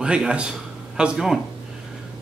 Well, hey guys, how's it going?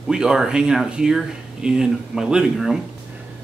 We are hanging out here in my living room.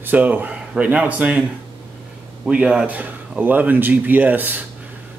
So, right now it's saying we got 11 GPS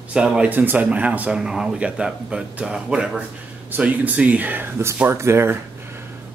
satellites inside my house. I don't know how we got that, but uh, whatever. So, you can see the spark there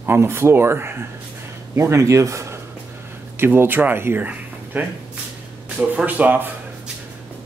on the floor. We're to give give a little try here. Okay? So, first off,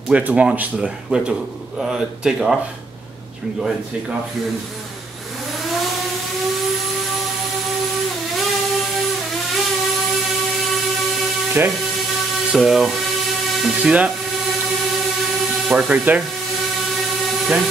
we have to launch the, we have to uh, take off. So, we're to go ahead and take off here. Okay, so you see that? Spark right there. Okay,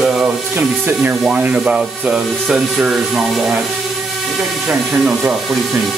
so it's going to be sitting here whining about uh, the sensors and all that. Maybe I can try and turn those off. What do you think?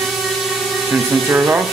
Turn sensors off?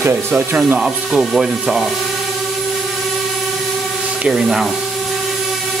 Okay, so I turned the obstacle avoidance off. Scary now.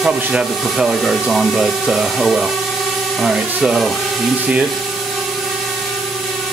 Probably should have the propeller guards on, but uh, oh well. Alright, so you can see it.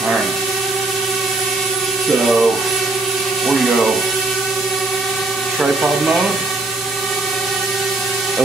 Alright. So we're gonna go tripod mode.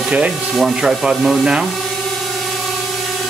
Okay, so we're on tripod mode now.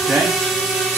Okay.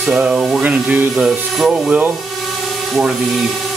So we're gonna do the scroll wheel for the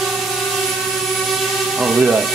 Oh look at that.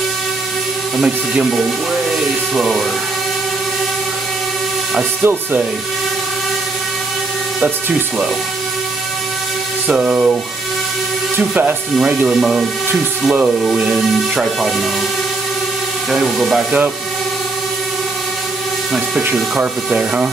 That makes the gimbal way slower. I still say that's too slow. So, too fast in regular mode, too slow in tripod mode. Okay, we'll go back up. Nice picture of the carpet there, huh?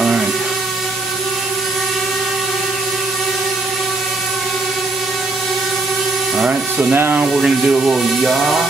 Alright. Alright, so now we're going to do a little yaw.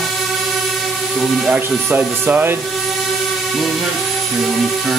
So we're going to actually side to side movement. Here, let me turn.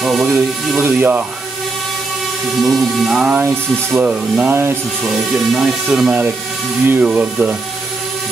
Oh, look at the look at the yaw. He's moving nice and slow, nice and slow. You get a nice cinematic view of the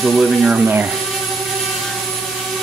the living room there.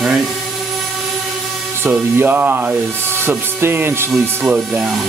All right. So the yaw is substantially slowed down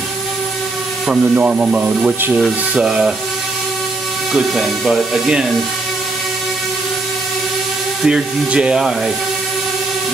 from the normal mode, which is uh, a good thing. But again, dear DJI,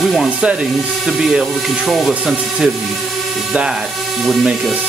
we want settings to be able to control the sensitivity that would make us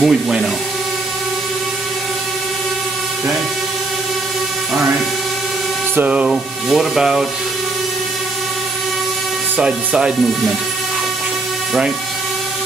muy bueno. Okay? Alright. So, what about side to side movement? Right?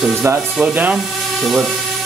So, does that slow down? So, let's.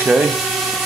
Okay.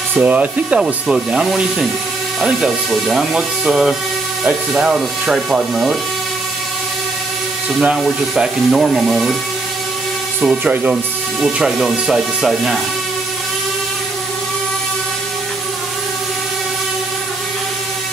So, I think that was slowed down. What do you think? I think that'll slow down. Let's uh, exit out of tripod mode. So now we're just back in normal mode. So we'll try going we'll try going side to side now.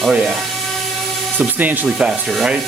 Oh yeah. Substantially faster, right?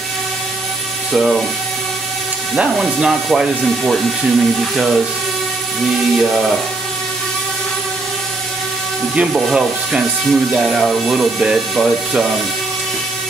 So that one's not quite as important to me because the uh, the gimbal helps kind of smooth that out a little bit, but um,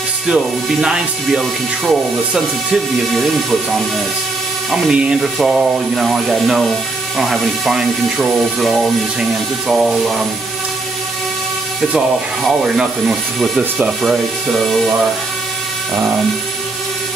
still, it would be nice to be able to control the sensitivity of your inputs on this. I'm a Neanderthal, you know, I got no, I don't have any fine controls at all in these hands. It's all, um, it's all all or nothing with, with this stuff, right? So, uh, um,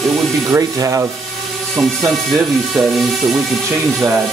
it would be great to have some sensitivity settings so we could change that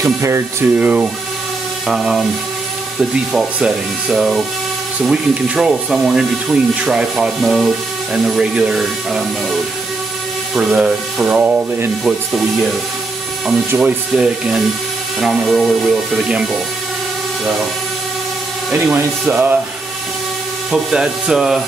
compared to um, the default setting. So, so we can control somewhere in between tripod mode and the regular uh, mode for the for all the inputs that we give on the joystick and and on the roller wheel for the gimbal. So, anyways, uh, hope that uh,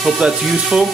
hope that's useful.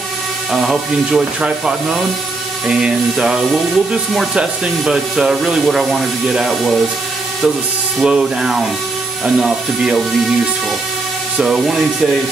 Uh, hope you enjoyed tripod mode, and uh, we'll we'll do some more testing. But uh, really, what I wanted to get at was does it slow down enough to be able to be useful. So one of these days,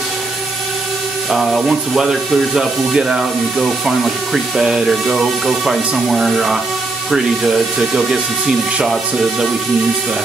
uh, once the weather clears up, we'll get out and go find like a creek bed or go go find somewhere uh, pretty to, to go get some scenic shots so that we can use the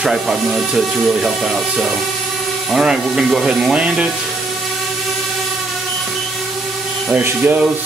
tripod mode to, to really help out. So, all right, we're gonna go ahead and land it. There she goes.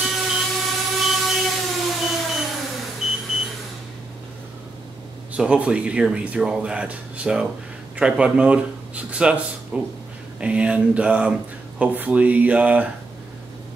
So hopefully you could hear me through all that. So tripod mode, success. Ooh. And um, hopefully, uh,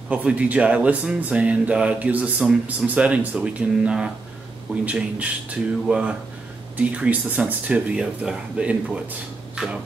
hopefully DJI listens and uh, gives us some some settings that we can uh, we can change to uh, decrease the sensitivity of the the inputs. So,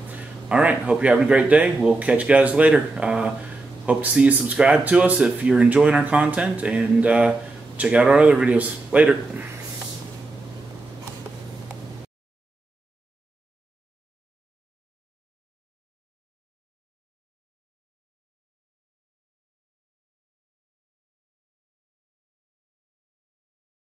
all right. Hope you're having a great day. We'll catch you guys later. Uh, hope to see you subscribe to us if you're enjoying our content and uh, check out our other videos. Later.